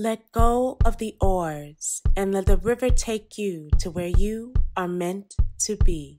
Let go of the oars and let the river take you to where you are meant to be,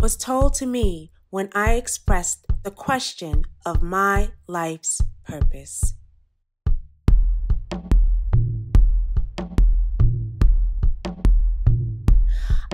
was told to me when I expressed the question of my life's purpose.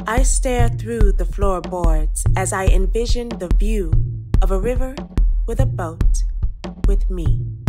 I stare through the floorboards as I envision the view of a river with a boat with me.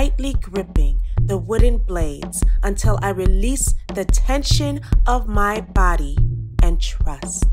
Tightly gripping the wooden blades until I release the tension of my body and trust.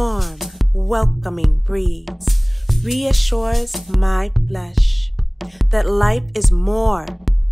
Warm, welcoming breeze reassures my flesh that life is more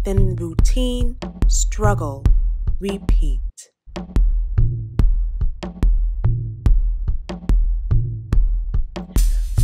than routine, struggle, repeat.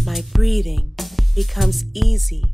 My breathing becomes easy.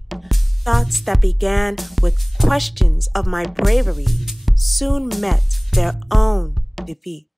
Thoughts that began with questions of my bravery soon met their own defeat.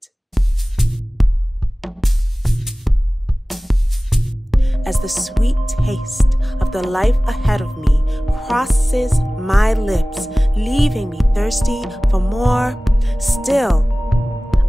As the sweet taste of the life ahead of me crosses my lips, leaving me thirsty for more. Still,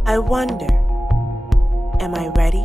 I wonder am I ready?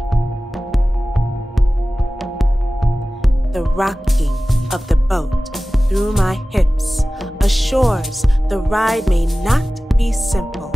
The rocking of the boat through my hips assures the ride may not be simple,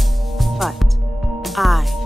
but I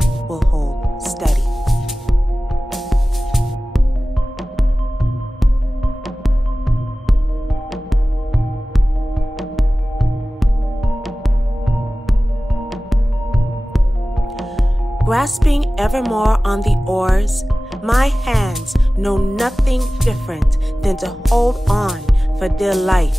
Grasping evermore on the oars, my hands know nothing different than to hold on for dear life,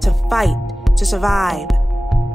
to fight, to survive,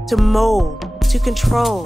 to mold, to control.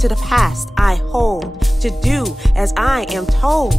To the past I hold, to do as I am told.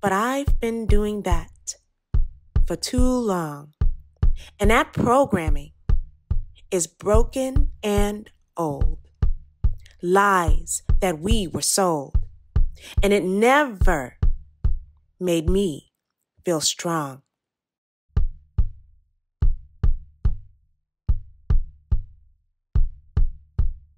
But I've been doing that for too long. And that programming is broken and old lies that we were sold. And it never made me feel strong.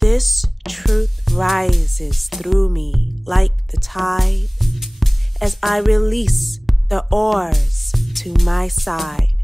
This truth rises through me like the tide as I release the oars to my side.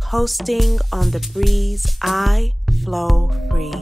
Coasting on the breeze, I flow free.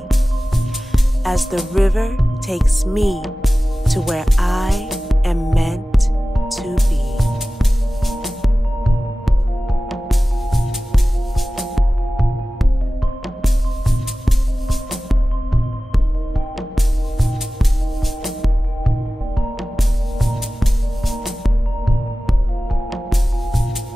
As the river takes me to where I